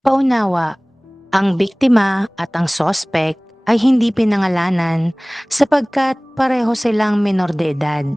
Paunawa, ang biktima at ang sospek ay hindi pinangalanan sapagkat pareho silang menor de edad.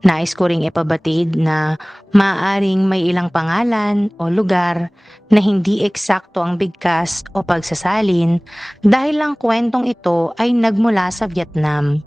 Nais ko ring ipabatid na maaring may ilang pangalan o lugar na hindi eksakto ang bigkas o pagsasalin dahil ang kwentong ito ay nagmula sa Vietnam.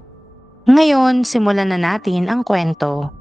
Ngayon, simulan na natin ang kwento.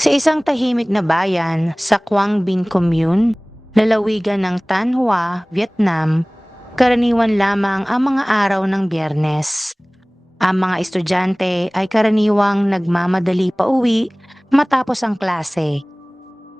Sa isang tahimik na bayan sa Quang Binh Commune, lalawigan ng Tan Hoa, Vietnam, karaniwan lamang ang mga araw ng biyernes. Ang mga estudyante ay karaniwang nagmamadali pa uwi matapos ang klase.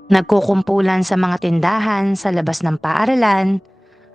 Nagkukumpulan sa mga tindahan sa labas ng paaralan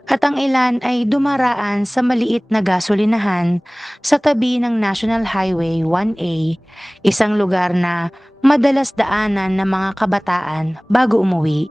at ang ilan ay dumaraan sa maliit na gasolinahan sa tabi ng National Highway 1A, isang lugar na madalas daanan ng mga kabataan bago umuwi.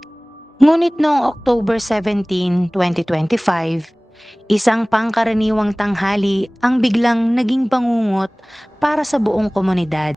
Ngunit noong October 17, 2025, Isang pangkaraniwang tanghali ang biglang naging bangungot para sa buong komunidad.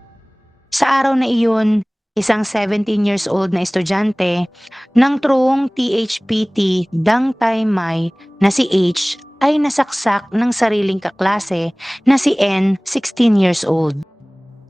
Sa araw na iyon, isang 17 years old na estudyante ng truong THPT Dang Tai Mai na si H ay nasaksak ng sariling kaklase na si N, 16 years old.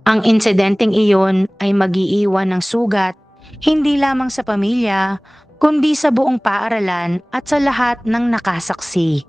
Ang insidenteng iyon ay magiiwan ng sugat hindi lamang sa pamilya kundi sa buong paaralan at sa lahat ng nakasaksi.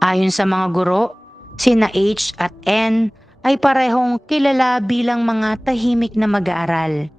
Ayon sa mga guro, sina H at N ay parehong kilala bilang mga tahimik na mag-aaral.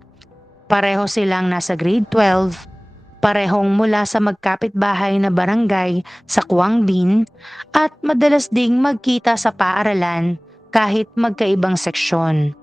Pareho silang nasa grade 12, parehong mula sa magkapit-bahay na barangay sa Quang Binh at madalas ding magkita sa paaralan kahit magkaibang seksyon.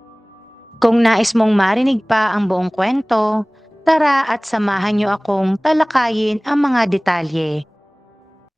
Kung nais mong marinig pa ang buong kwento, tara at samahan niyo akong talakayin ang mga detalye.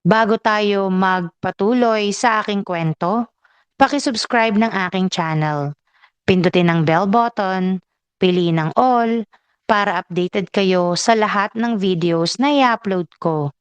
Bago tayo magpatuloy sa aking kwento, pakisubscribe ng aking channel. Pindutin ang bell button, piliin ang all, para updated kayo sa lahat ng videos na i-upload ko.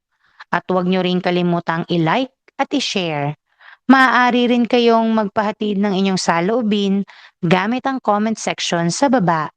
At huwag nyo rin kalimutang i-like at i-share. Maaari rin kayong magpahatid ng inyong saloobin gamit ang comment section sa baba.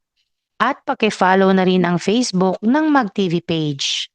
At pakifollow na rin ang Facebook ng MagTV page.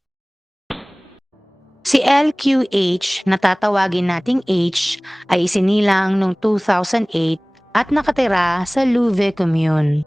Si LQH na tatawagin nating H ay isinilang noong 2008 at nakatira sa Louvre Commune.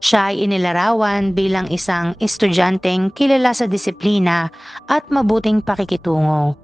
Siya ay inilarawan bilang isang estudyanteng kilala sa disiplina at mabuting pakikitungo.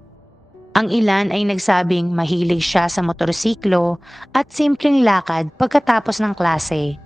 Ang ilan ay nagsabing mahilig siya sa motorsiklo at simpleng lakad pagkatapos ng klase.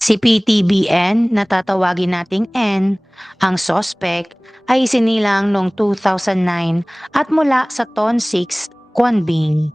Si PTBN na tatawagin nating N, ang sospek ay isinilang noong 2009 at mula sa Ton 6, Kwanbing.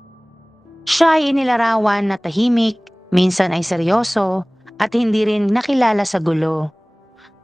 Siya ay inilarawan na tahimik, minsan ay seryoso at hindi rin nakilala sa gulo.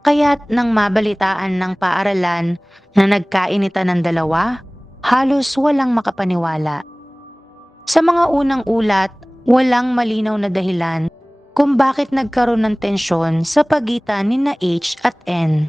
Kaya't nang mabalitaan ng paaralan na nagkainitan ng dalawa, halos walang makapaniwala. Sa mga unang ulat, walang malinaw na dahilan kung bakit nagkaroon ng tensyon sa pagitan ni na H at N.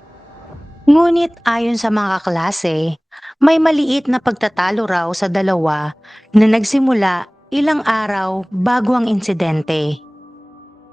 Ngunit ayon sa mga klase, may maliit na pagtatalo raw sa dalawa na nagsimula ilang araw bago ang insidente.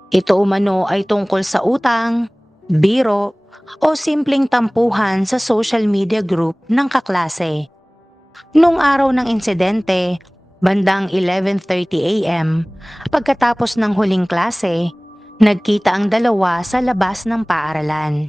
Ito umano ay tungkol sa utang, biro, o simpleng tampuhan sa social media group ng kaklase. Nung araw ng insidente, Bandang 11.30 a.m., pagkatapos ng huling klase, nagkita ang dalawa sa labas ng paaralan.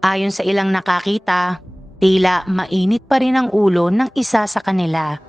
Ayon sa ilang nakakita, tila mainit pa rin ang ulo ng isa sa kanila.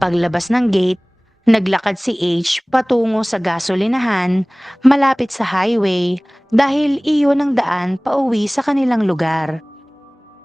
Paglabas ng gate, naglakad si H patungo sa gasolinahan malapit sa highway dahil iyon ang daan pauwi sa kanilang lugar.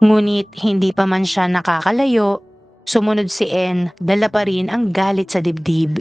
Ngunit hindi pa man siya nakakalayo Sumunod si N, dala pa rin ang galit sa dibdib.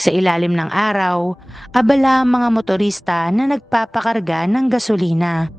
Sa ilalim ng araw, abala ang mga motorista na nagpapakarga ng gasolina.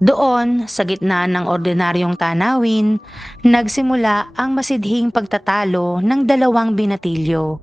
Doon, sa gitna ng ordinaryong tanawin, nagsimula ang masidhing pagtatalo ng dalawang binatilyo.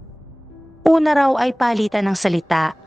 Una raw ay palitan ng salita,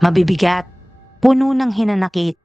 mabibigat, puno ng hinanakit.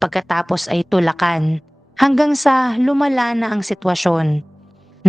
Pagkatapos ay tulakan, hanggang sa lumala na ang sitwasyon.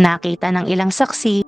Nakita ng ilang saksi,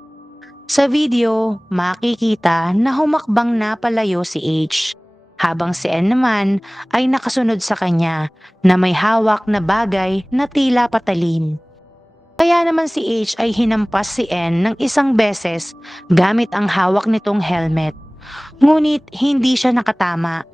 sa video makikita na humakbang na palayo si H habang si N naman ay nakasunod sa kanya na may hawak na bagay na tila patalim. Kaya naman si H ay hinampas si N ng isang beses gamit ang hawak nitong helmet. Ngunit hindi siya nakatama.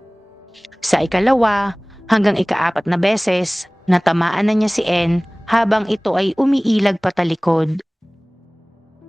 Sa ikalawa hanggang ikaapat na beses, natamaan na niya si N habang ito ay umiilag patalikod.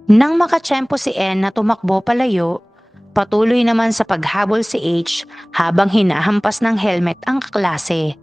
Nang makatsyempo si N na tumakbo palayo, patuloy naman sa paghabol si H habang hinahampas ng helmet ang kaklase.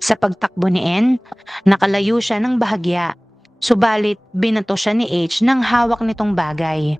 Sa pagtakbo ni N, nakalayo siya ng bahagya, subalit binato siya ni H ng hawak nitong bagay.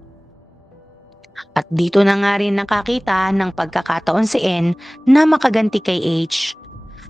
At dito na nga rin nakakita ng pagkakataon si N na makaganti kay H.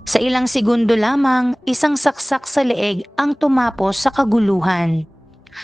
Sa ilang segundo lamang, isang saksak sa leeg ang tumapos sa kaguluhan.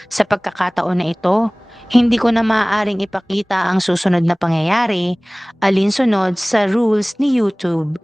Sa pagkakataon na ito, hindi ko na maaaring ipakita ang susunod na pangyayari alinsunod sa rules ni YouTube.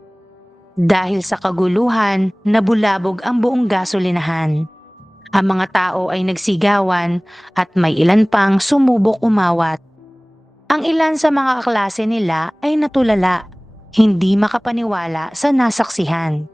Dahil sa kaguluhan, nabulabog ang buong gasolinahan. Ang mga tao ay nagsigawan at may ilan pang sumubok umawat. Ang ilan sa mga kaklase nila ay natulala, hindi makapaniwala sa nasaksihan.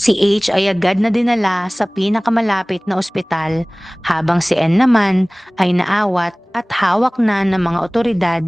Si H ay agad na dinala sa pinakamalapit na ospital habang si N naman ay naawat at hawak na ng mga otoridad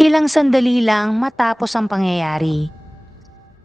ilang sandali lang matapos ang pangyayari.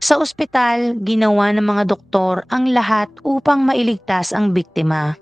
Sa ospital, ginawa ng mga doktor ang lahat upang mailigtas ang biktima.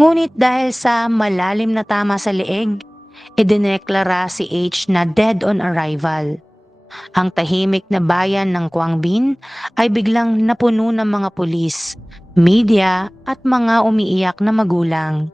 Ngunit dahil sa malalim na tama sa leeg, idineklara si H na dead on arrival. Ang tahimik na bayan ng Quangbin ay biglang napuno ng mga pulis, media at mga umiiyak na magulang.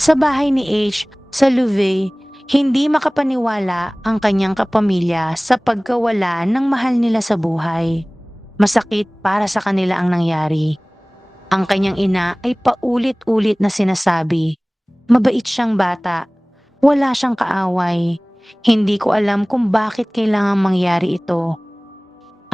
Sa bahay ni H sa Louvet, hindi makapaniwala ang kanyang kapamilya sa pagkawala ng mahal nila sa buhay. Masakit para sa kanila ang nangyari. Ang kanyang ina ay paulit-ulit na sinasabi, mabait siyang bata, wala siyang kaaway, hindi ko alam kung bakit kailangang mangyari ito.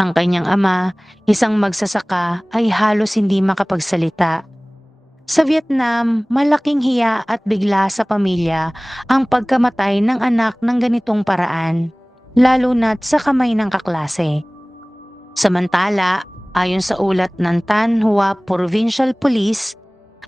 Ang kanyang ama, isang magsasaka, ay halos hindi makapagsalita. Sa Vietnam, malaking hiya at bigla sa pamilya ang pagkamatay ng anak ng ganitong paraan, lalo na't sa kamay ng kaklase. Samantala, ayon sa ulat ng Tan Hoa Provincial Police,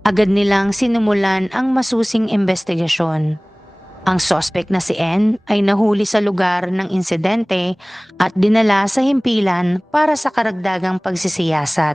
agad nilang sinumulan ang masusing investigasyon. Ang sospek na si N ay nahuli sa lugar ng insidente at dinala sa himpilan para sa karagdagang pagsisiyasat.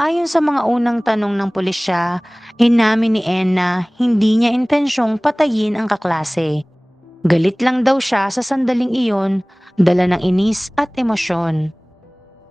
Ayon sa mga unang tanong ng pulisya, inamin ni N na hindi niya intensyong patayin ang kaklase. Galit lang daw siya sa sandaling iyon, dala ng inis at emosyon.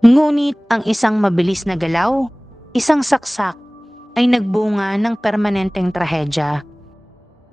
Ngunit ang isang mabilis na galaw, isang saksak, ay nagbunga ng permanenteng trahedya.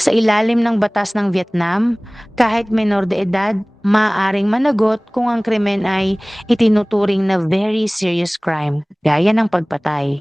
Sa ilalim ng batas ng Vietnam, kahit menor de edad, maaaring managot kung ang krimen ay itinuturing na very serious crime, gaya ng pagpatay.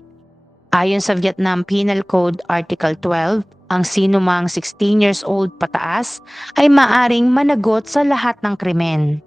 Ayon sa Vietnam Penal Code Article 12, ang sinumang 16 years old pataas ay maaring managot sa lahat ng krimen.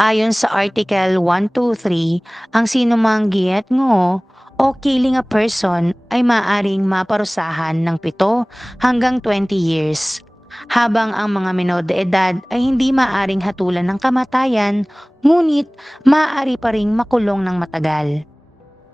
Ayon sa Article 123, ang sinumang giet ngo o killing a person ay maaring maparusahan ng 7 hanggang 20 years, habang ang mga menor de edad ay hindi maaring hatulan ng kamatayan, ngunit maaari pa ring makulong ng matagal.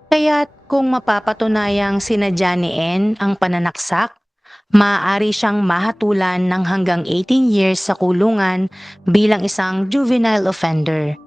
Kaya't kung mapapatunayang sinadya ni N ang pananaksak, maaari siyang mahatulan ng hanggang 18 years sa kulungan bilang isang juvenile offender.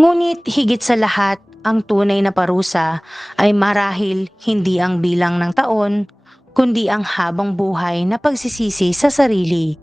Ngunit higit sa lahat, ang tunay na parusa ay marahil hindi ang bilang ng taon, kundi ang habang buhay na pagsisisi sa sarili.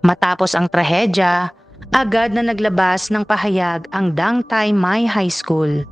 Matapos ang trahedya, agad na naglabas ng pahayag ang Dang Tai Mai High School.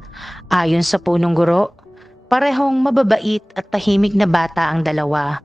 Ayon sa punong guro, parehong mababait at tahimik na bata ang dalawa.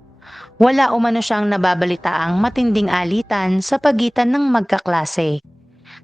Wala umano siyang nababalitaang matinding alitan sa pagitan ng magkaklase.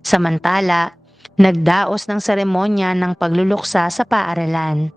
Samantala, nagdaos ng seremonya ng pagluluksa sa paaralan.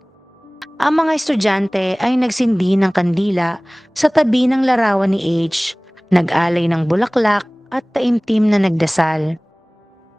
Ang mga estudyante ay nagsindi ng kandila sa tabi ng larawan ni H, nag-alay ng bulaklak at taimtim na nagdasal.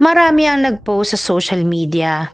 Marami ang nagpost sa social media,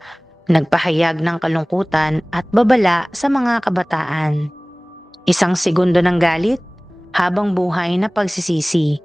nagpahayag ng kalungkutan at babala sa mga kabataan. Isang segundo ng galit, habang buhay na pagsisisi.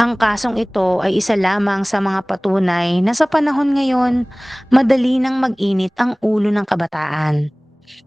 Ang kasong ito ay isa lamang sa mga patunay na sa panahon ngayon, madali nang mag-init ang ulo ng kabataan.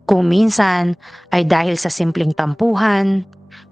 Kung minsan ay dahil sa simpleng tampuhan,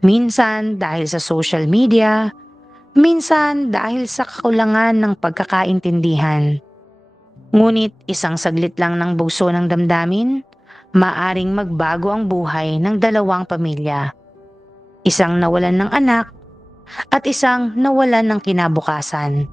minsan dahil sa social media, minsan dahil sa kakulangan ng pagkakaintindihan. Ngunit isang saglit lang ng bugso ng damdamin, maaring magbago ang buhay ng dalawang pamilya. Isang nawalan ng anak at isang nawalan ng kinabukasan.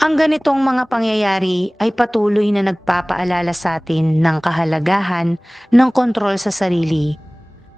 Ang ganitong mga pangyayari ay patuloy na nagpapaalala sa atin ng kahalagahan ng kontrol sa sarili,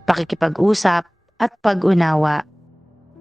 pakikipag-usap at pag-unawa.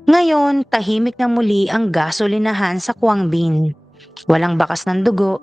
Ngayon, tahimik na muli ang gasolinahan sa Kuangbin. Walang bakas ng dugo,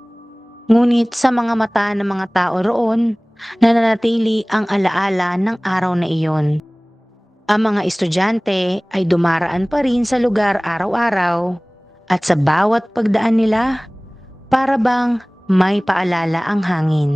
ngunit sa mga mata ng mga tao roon, nananatili ang alaala ng araw na iyon. Ang mga estudyante ay dumaraan pa rin sa lugar araw-araw at sa bawat pagdaan nila, para bang may paalala ang hangin.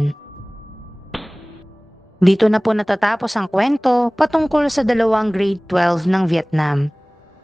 Dito na po natatapos ang kwento patungkol sa dalawang grade 12 ng Vietnam.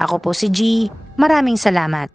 Ako po si G. Maraming salamat.